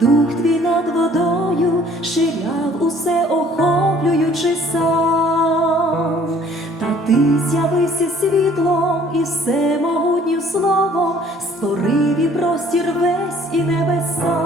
дух твій над водою ширяв усе охоплюючи сам, та ти з'явився світлом і все могутнім словом, створив і простір весь і небеса.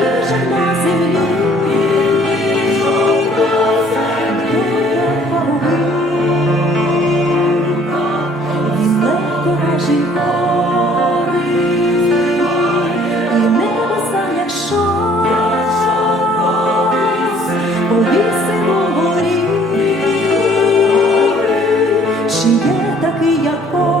як.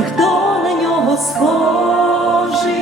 і хто на нього схожий,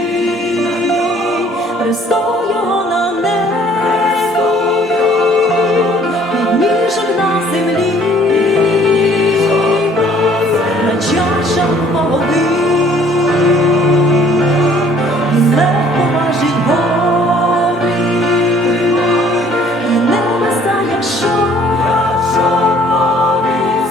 Христо його на небо, підніжок на землі.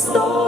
stop.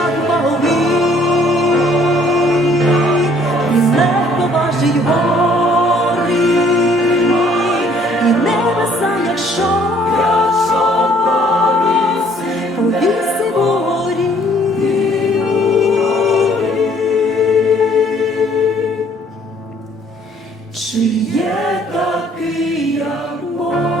Чи є такий, як Бог?